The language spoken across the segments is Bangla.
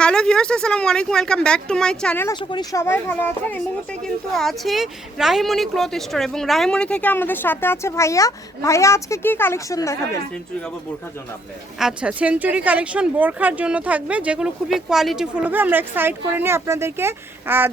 হ্যালো ভিউয়ার্স আসসালামু আলাইকুম welcome back to my channel. আশা করি সবাই ভালো আছেন। এই মুহূর্তে কিন্তু আছি রাহিমণি ক্লথ স্টোর এবং রাহিমণি থেকে আমাদের সাথে আছে ভাইয়া। ভাইয়া আজকে কি কালেকশন দেখাবেন? সেঞ্চুরি কাপড় বোরখার জন্য আপনি আচ্ছা সেঞ্চুরি কালেকশন বোরখার জন্য থাকবে যেগুলো খুবই কোয়ালিটিফুল হবে। আমরা এক সাইড করে নিয়ে আপনাদেরকে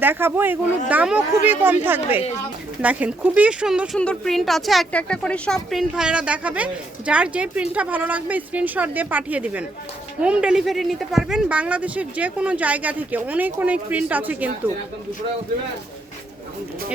দেখাবো। এগুলোর দামও খুবই কম থাকবে। দেখেন খুবই সুন্দর সুন্দর প্রিন্ট আছে। একটা একটা করে সব প্রিন্ট ভাইয়েরা দেখাবে। যার যে প্রিন্টটা ভালো লাগবে স্ক্রিনশট দিয়ে পাঠিয়ে দিবেন। হোম ডেলিভারি নিতে পারবেন বাংলাদেশের যে কোনো জায়গা থেকে অনেক অনেক প্রিন্ট আছে কিন্তু।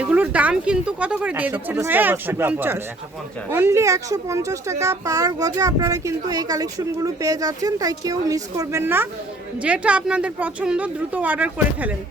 এগুলোর দাম কিন্তু কত করে দিয়ে দিচ্ছেন ভাইয়া? একশো পঞ্চাশ। অনলি একশো পঞ্চাশ টাকা পার গজে আপনারা কিন্তু এই কালেকশনগুলো পেয়ে যাচ্ছেন তাই কেউ মিস করবেন না। যেটা আপনাদের পছন্দ দ্রুত অর্ডার করে ফেলেন।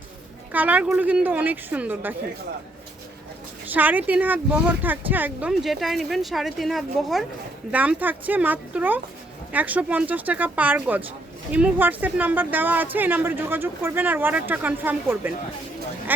কালারগুলো কিন্তু অনেক সুন্দর দেখেন। সাড়ে তিন হাত বহর থাকছে একদম, যেটাই নেবেন সাড়ে তিন হাত বহর। দাম থাকছে মাত্র একশো পঞ্চাশ টাকা পার গজ। ইমো হোয়াটসঅ্যাপ নাম্বার দেওয়া আছে, এই নাম্বারে যোগাযোগ করবেন আর অর্ডারটা কনফার্ম করবেন।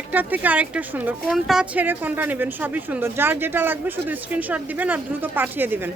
একটার থেকে আরেকটা সুন্দর, কোনটা ছেড়ে কোনটা নেবেন সবই সুন্দর। যার যেটা লাগবে শুধু স্ক্রিনশট দিবেন আর দ্রুত পাঠিয়ে দিবেন।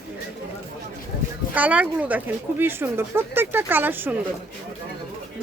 কালারগুলো দেখেন, খুবই সুন্দর, প্রত্যেকটা কালার সুন্দর।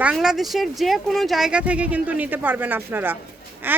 বাংলাদেশের যে কোনো জায়গা থেকে কিন্তু নিতে পারবেন আপনারা।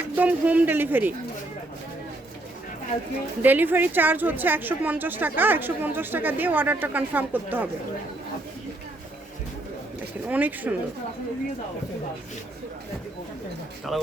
একদম হোম ডেলিভারি ডেলিভারি চার্জ হচ্ছে একশো পঞ্চাশ টাকা। একশো পঞ্চাশ টাকা দিয়ে অর্ডারটা কনফার্ম করতে হবে। অনেক সুন্দর।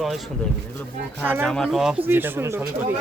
অনেক সুন্দর এগুলো। বোরখা জামা টপ যেটা সবই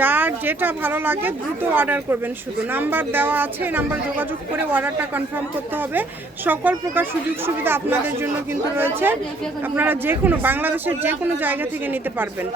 যার যেটা ভালো লাগে দ্রুত অর্ডার করবেন শুধু। নাম্বার দেওয়া আছে এই নাম্বার যোগাযোগ করে অর্ডারটা কনফার্ম করতে হবে। সকল প্রকার সুযোগ সুবিধা আপনাদের জন্য কিন্তু রয়েছে। আপনারা যে কোনো বাংলাদেশের যে কোনো জায়গা থেকে নিতে পারবেন।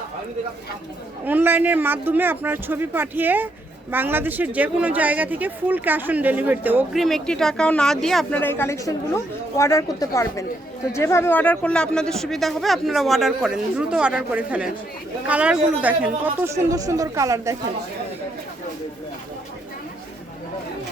অনলাইনের মাধ্যমে আপনার ছবি পাঠিয়ে বাংলাদেশের যে কোনো জায়গা থেকে ফুল ক্যাশ অন ডেলিভারিতে অগ্রিম একটি টাকাও না দিয়ে আপনারা এই কালেকশনগুলো অর্ডার করতে পারবেন। তো যেভাবে অর্ডার করলে আপনাদের সুবিধা হবে, আপনারা অর্ডার করেন, দ্রুত অর্ডার করে ফেলেন। কালারগুলো দেখেন, কত সুন্দর সুন্দর কালার দেখেন।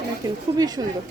দেখেন, খুবই সুন্দর।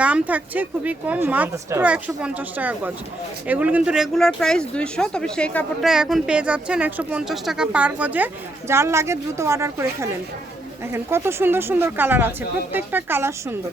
দাম থাকছে খুবই কম মাত্র একশো পঞ্চাশ টাকা গজ। এগুলো কিন্তু রেগুলার প্রাইস দুইশো তবে সেই কাপড়টা এখন পেয়ে যাচ্ছেন একশো পঞ্চাশ টাকা পার গজে। যার লাগে দ্রুত অর্ডার করে ফেলেন। দেখেন কত সুন্দর সুন্দর কালার আছে প্রত্যেকটা কালার সুন্দর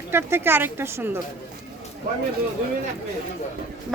একটার থেকে আরেকটা সুন্দর।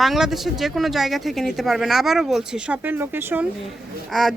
বাংলাদেশের যে কোনো জায়গা থেকে নিতে পারবেন। আবারও বলছি, শপের লোকেশন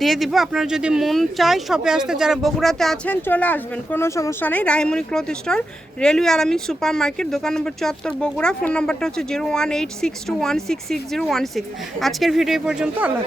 দিয়ে দিব। আপনার যদি মন চায় শপে আসতে, যারা বগুড়াতে আছেন, চলে আসবেন। কোনো সমস্যা নেই। রাহিমণি ক্লথ স্টোর, রেলওয়ে আলামী সুপার মার্কেট দোকান নম্বর চুয়াত্তর, বগুড়া। ফোন নম্বরটা হচ্ছে zero one eight six two one six six zero one six. আজকের ভিডিও পর্যন্ত। আল্লাহ